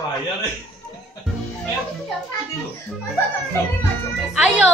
Bayar eh. Ayo,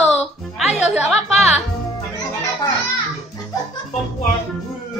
ayo, gak apa-apa.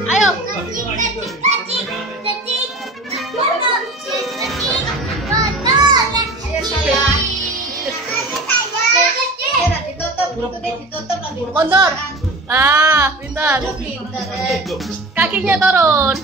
Ayo. Mundur. Ah, pintar. Kakinya turun.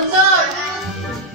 luntur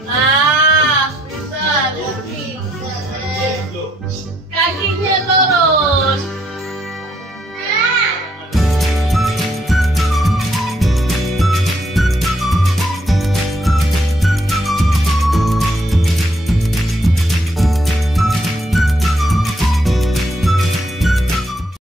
ah bisa kakinya tuh